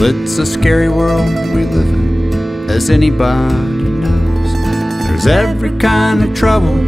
Well, it's a scary world we live in, as anybody knows. There's every kind of trouble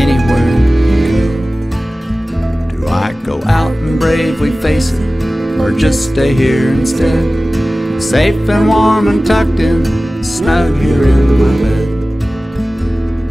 anywhere you go. Do I go out and bravely face it, or just stay here instead? Safe and warm and tucked in, snug here in my bed.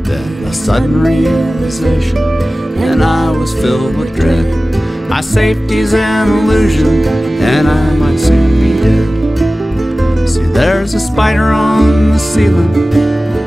Then a sudden realization, and I was filled with dread. My safety's an illusion, and I might there's a spider on the ceiling,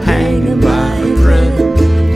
hanging by a thread.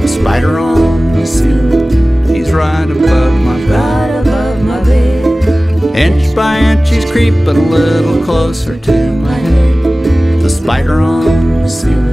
A spider on the ceiling, he's right above my bed. right above my bed. Inch by inch, he's creeping a little closer to my head. The spider on the ceiling,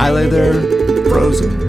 I lay there, frozen,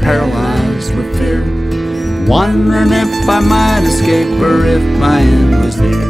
paralyzed with fear, wondering if I might escape or if my end was near.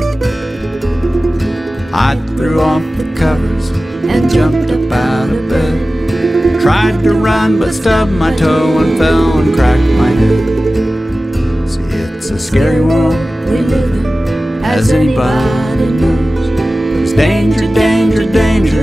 I threw off the covers and jumped up out of bed. Tried to run, but stubbed my toe and fell and cracked my head. See, it's a scary world We live in, as anybody knows. There's danger, danger, danger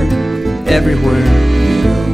everywhere you go.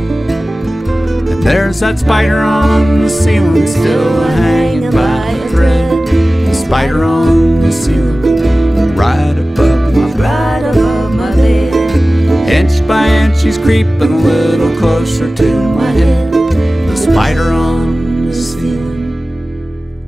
There's that spider on the ceiling, still hanging by a thread. The spider on the ceiling, right above my bed. Right above my bed. Inch by inch, she's creeping a little closer to my head. The spider on the ceiling,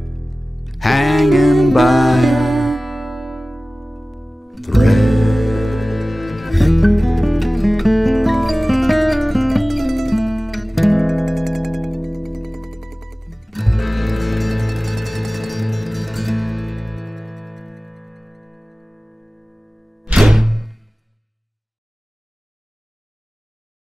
hanging by a.